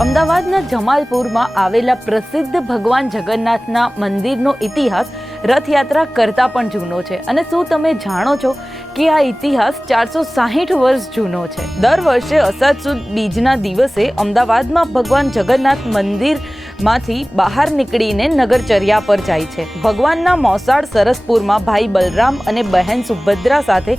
અમદાવાદના જમાલપુરમાં આવેલા પ્રસિદ્ધ ભગવાન જગન્નાથના મંદિરનો ઇતિહાસ રથયાત્રા કરતાં પણ જૂનો છે. અને શું તમે જાણો છો કે આ ઇતિહાસ ચારસો સાહીઠ વર્ષ જૂનો છે? દર વર્ષે અષાઢ સુદ બીજના દિવસે અમદાવાદમાં ભગવાન જગન્નાથ મંદિરમાંથી બહાર નીકળીને નગરચર્યા પર જાય છે. ભગવાનના મોસાળ સરસપુરમાં ભાઈ બલરામ અને બહેન સુભદ્રા સાથે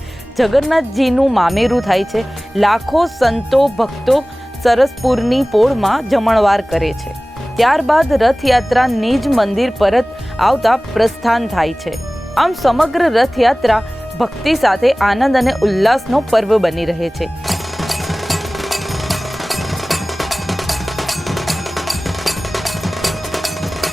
જગન્નાથજીનું મામેરું થાય છે. લાખો સંતો ભક્તો સરસપુરની પોળમાં જમણવાર કરે છે. ત્યારબાદ રથયાત્રા નિજ મંદિર પરત આવતા પ્રસ્થાન થાય છે. આમ સમગ્ર રથયાત્રા ભક્તિ સાથે આનંદ અને ઉલ્લાસનો પર્વ બની રહે છે.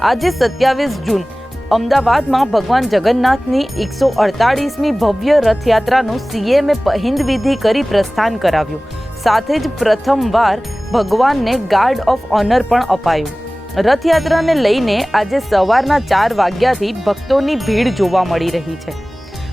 આજે સત્યાવીસ જૂન અમદાવાદમાં ભગવાન જગન્નાથની એકસો અડતાળીસમી ભવ્ય રથયાત્રાનું સીએમએ પહિંદ કરી પ્રસ્થાન કરાવ્યું. સાથે જ પ્રથમવાર ભગવાનને ગાર્ડ ઓફ ઓનર પણ અપાયું. રથયાત્રાને લઈને આજે સવારના ચાર વાગ્યાથી ભક્તોની ભીડ જોવા મળી રહી છે.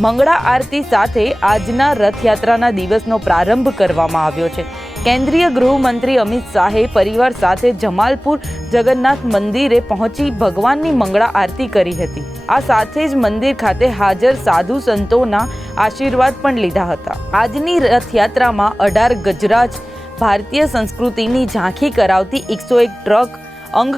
મંગળા આરતી સાથે આજના રથયાત્રાના દિવસનો પ્રારંભ કરવામાં આવ્યો છે. કેન્દ્રીય ગૃહમંત્રી અમિત શાહે પરિવાર સાથે જમાલપુર જગન્નાથ મંદિરે પહોંચી ભગવાનની મંગળા આરતી કરી હતી. આ સાથે જ મંદિર ખાતે હાજર સાધુ સંતોના આશીર્વાદ પણ લીધા હતા. આજની રથયાત્રામાં અઢાર ગજરાજ ભારતીય સંસ્કૃતિની ઝાંખી કરાવતી એકસો એક ટ્રક અંગ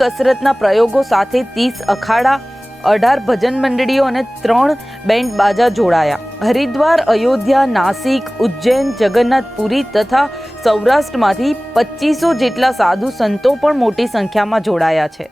કસરતના પ્રયોગો સાથે ત્રીસ અખાડા અઢાર ભજન મંડળીઓ અને ત્રણ બેન્ડ બાજા જોડાયા. હરિદ્વાર, અયોધ્યા, નાસિક, ઉજ્જૈન જગન્નાથપુરી તથા સૌરાષ્ટ્રમાંથી પચીસો જેટલા સાધુ સંતો પણ મોટી સંખ્યામાં જોડાયા છે.